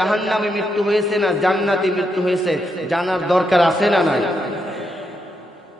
জাহান্নামে মৃত্যু হয়েছে না জান্নাতি মৃত্যু হয়েছে? জানার দরকার আছে না নাই?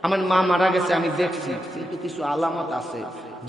আমার মা মারা গেছে, আমি দেখছি, কিন্তু কিছু আলামত আছে।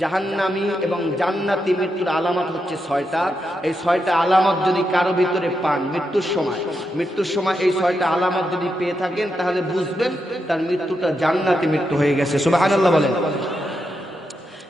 জাহান্নামি এবং জান্নাতি মৃত্যুর আলামত হচ্ছে ছয়টা। এই ছয়টা আলামত যদি কারও ভিতরে পান, মৃত্যুর সময় মৃত্যুর সময় এই ছয়টা আলামত যদি পেয়ে থাকেন, তাহলে বুঝবেন তার মৃত্যুটা জান্নাতি মৃত্যু হয়ে গেছে। সুবহানাল্লাহ বলেন।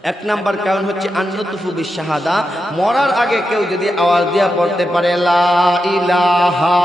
এক নাম্বার কারণ হচ্ছে আন্নতুফু বিশাহাদা, মরার আগে কেউ যদি আওয়াজ দিয়া পড়তে পারে, লা ইলাহা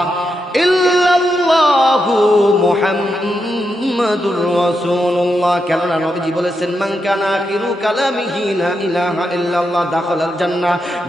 ইলাহা ইল্লাল্লাহ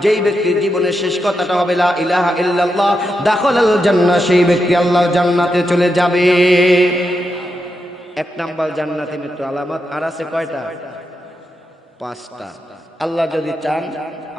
যেই ব্যক্তির জীবনের শেষ কথাটা হবে, লা ইলাহা ইল্লাল্লাহ সেই ব্যক্তি আল্লাহর জান্নাতে চলে যাবে। এক নাম্বার জান্নাতে মৃত্যু আলামত, আর আছে কয়টা? পাঁচটা। আল্লাহ যদি চান,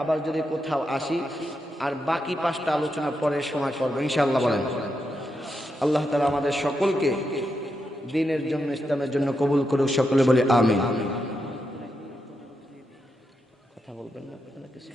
আবার যদি কোথাও আসি, আর বাকি পাঁচটা আলোচনা পরের সময় করব, ইনশাআল্লাহ বলেন। আল্লাহ তালা আমাদের সকলকে দিনের জন্য, ইসলামের জন্য কবুল করুক, সকলে বলে আমি কথা বলবেন না কিছু?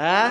হ্যাঁ?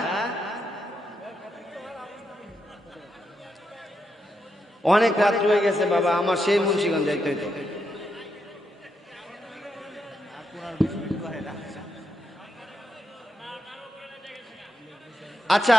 অনেক রাত হয়ে গেছে বাবা, আমার সেই মুন্সিগঞ্জ যাইতে হইতো। আচ্ছা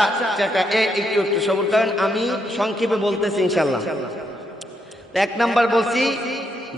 একটু একটু সবুর করেন, আমি সংক্ষেপে বলতেছি ইনশাল্লাহ এক নাম্বার বলছি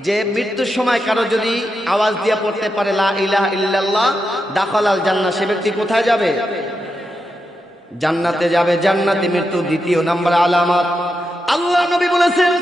যে, মৃত্যুর সময় কারও যদি আওয়াজ দিয়ে পড়তে পারে, লা ইলাহা ইল্লাল্লাহ, দাখালাল জান্নাহ, সে ব্যক্তি কোথায় যাবে? জান্নাতে যাবে, জান্নাতে মৃত্যু দ্বিতীয় নাম্বার আলামত। আল্লাহ নবী বলেছেন,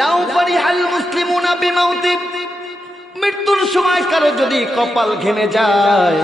লাউ ফারিহাল মুসলিমুনা বিমাউতি মৃত্যুর সময় কারও যদি কপাল ঘেমে যায়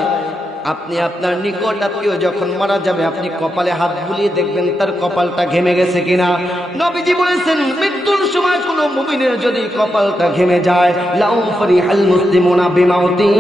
আপনি আপনার নিকট আত্মীয় যখন মারা যাবে, আপনি কপালে হাত বুলিয়ে দেখবেন তার কপালটা ঘেমে গেছে কিনা। নবীজি বলেছেন, মৃত্যুর সময় কোন মুমিনের যদি কপালটা ঘেমে যায়, লাউ ফারিহাল মুসলিমুনা বিমাউতি,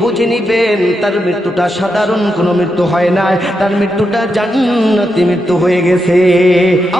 বুঝে নিবেন তার মৃত্যুটা সাধারণ কোনো মৃত্যু হয় নাই, তার মৃত্যুটা জান্নাতি মৃত্যু হয়ে গেছে।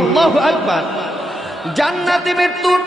আল্লাহু আকবার। জান্নাতি মৃত্যুর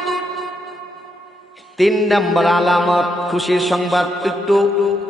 তিন নম্বর আলামত, খুশির সংবাদ, একটু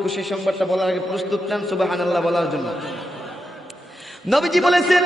খুশির সংবাদটা বলার আগে প্রস্তুত নেন, সুবহানাল্লাহ বলার জন্য। নবীজি বলেছেন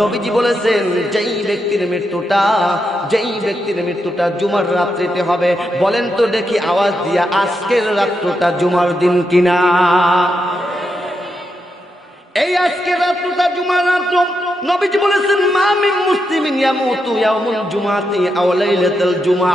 নবীজি বলেছেন, যেই মৃত্যুটা যেই মৃত্যুটা জুমার রাত্রিতে হবে, বলেন তো দেখি আওয়াজ দিয়া আজকের রাত্রটা জুমার দিন কিনা? এই আজকে রাত্রটা জুমার রাত্র নবীজি বলেছেন, মা মিন মুসলিমিন ইয়ামুতু ইয়াউমুল জুমাতি আও লাইলাতুল জুমা।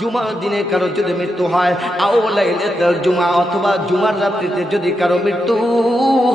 জুমার দিনে কারও যদি মৃত্যু হয়, আও লাইলাতুল জুমা, অথবা জুমার রাত্রিতে যদি কারও মৃত্যু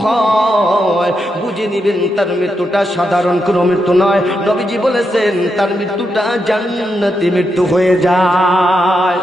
হয়, বুঝে নিবেন, তার মৃত্যুটা সাধারণ কোনো মৃত্যু নয়। নবীজি বলেছেন, তার মৃত্যুটা জান্নাতি মৃত্যু হয়ে যায়।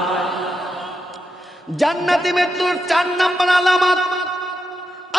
জান্নাতি মৃত্যুর চার নম্বর আলামত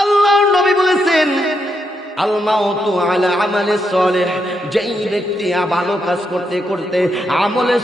আল্লাহর নবী বলেছেন ব্যক্তি ভালো কাজ করতে করতে, আমলে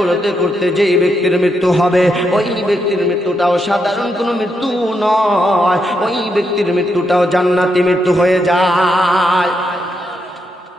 করতে করতে যেই ব্যক্তির মৃত্যু হবে, ওই ব্যক্তির মৃত্যুটাও সাধারণ কোনো মৃত্যু নয়, ওই ব্যক্তির মৃত্যুটাও জান্নাতি মৃত্যু হয়ে যায়।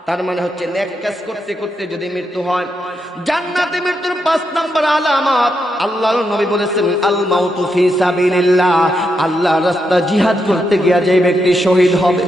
তার মানে হচ্ছে নেক কাজ করতে করতে যদি মৃত্যু হয় জান্নাতে মৃত্যুর পাঁচ নম্বর আলামত আল্লাহর নবী বলেছেন আল মাউতু ফি সাবিলিল্লাহ আল্লাহ রাস্তা জিহাদ করতে গিয়া যে ব্যক্তি শহীদ হবে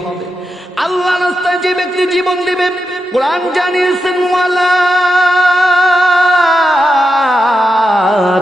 আল্লাহ রাস্তায় যে ব্যক্তি জীবন দিবে কোরআন জানিয়েছেন ওয়ালা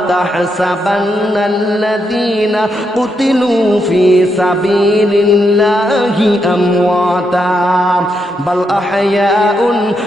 تحسبن الذين قتلوا في سبيل الله أمواتا بل أحياء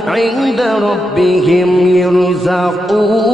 عند ربهم يرزقون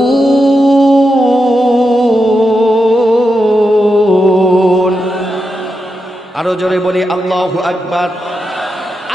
আরো জোরে বলি আল্লাহু আকবার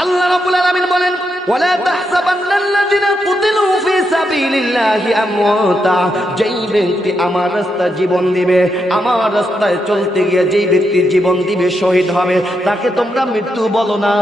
আল্লাহ রাব্বুল আলামিন বলেন ওয়ালা তাহসাবান্নাল্লাযিনা কুতিলু ফি সাবিলিল্লাহি আমওয়াতা যেই ব্যক্তি আমার রাস্তা জীবন দিবে, আমার রাস্তায় চলতে গিয়ে যেই ব্যক্তি জীবন দিবে, শহীদ হবে, তাকে তোমরা মৃত্যু বলো না।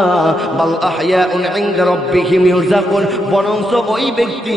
বাল আহয়াউন ইনদা রাব্বিহিম ইউরজাকুন, বরঞ্চ ওই ব্যক্তি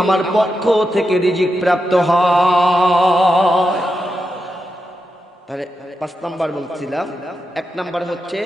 আমার পক্ষ থেকে রিজিক প্রাপ্ত হয়। পাঁচ নাম্বার বলছিলাম, এক নাম্বার হচ্ছে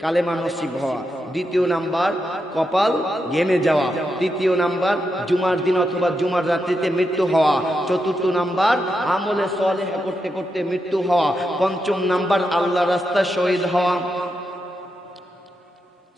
কালেমা নসিব হওয়া। দ্বিতীয় নাম্বার, কপাল গেমে যাওয়া। তৃতীয় নাম্বার, জুমার দিন অথবা জুমার রাত্রিতে মৃত্যু হওয়া। চতুর্থ নাম্বার, আমলে সলেহা করতে করতে মৃত্যু হওয়া। পঞ্চম নাম্বার আল্লাহ রাস্তা শহীদ হওয়া।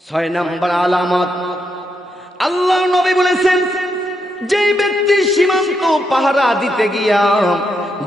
ছয় নাম্বার, আলামত। আল্লাহ নবী বলেছেন যেই ব্যক্তি সীমান্ত পাহারা দিতে গিয়া,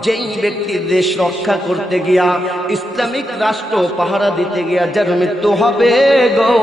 যেই ব্যক্তি দেশ রক্ষা করতে গিয়া, ইসলামিক রাষ্ট্র পাহারা দিতে গিয়া যার মৃত্যু হবে গো,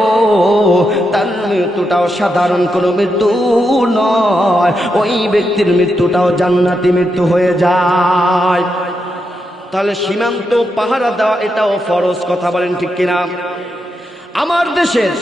তার মৃত্যুটাও সাধারণ কোনো মৃত্যু নয়। ওই ব্যক্তির মৃত্যুটাও জান্নাতি মৃত্যু হয়ে যায়। তাহলে সীমান্ত পাহারা দেওয়া এটাও ফরজ কথা বলেন ঠিক কিনা? আমার দেশের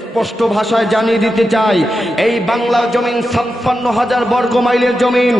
স্পষ্ট ভাষায় জানিয়ে দিতে চাই, এই বাংলার জমিন ছাপ্পান্ন হাজার বর্গ মাইলের জমিন।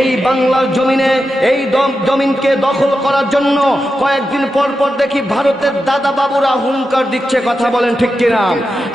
এই বাংলার জমিনে এই জমিনকে দখল করার জন্য কয়েকদিন পর পর দেখি ভারতের দাদা বাবুরা হুঙ্কার দিচ্ছে, কথা বলেন ঠিক কিনা?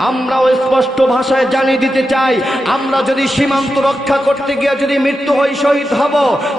আমরাও স্পষ্ট ভাষায় জানিয়ে দিতে চাই, আমরা যদি সীমান্ত রক্ষা করতে গিয়ে যদি মৃত্যু হই, শহীদ হব,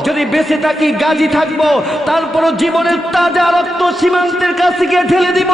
যদি বেঁচে থাকি, গাজী থাকব, তারপরও জীবনের তাজা রক্ত সীমান্তের কাছে গিয়ে ঢেলে দিব।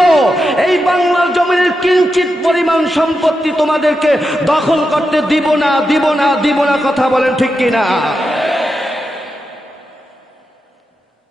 এই বাংলার জমিনের কিঞ্চিত পরিমাণ সম্পত্তি তোমাদেরকে দখল করতে দিব না দিব না দিব না কথা বলেন ঠিক কিনা?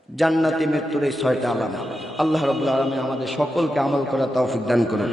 জান্নাতি মৃত্যুর এই ছয়টা আলাম। আল্লাহ রবুল্লা আলমে আমাদের সকলকে আমল করা তৌফিক দান করুন।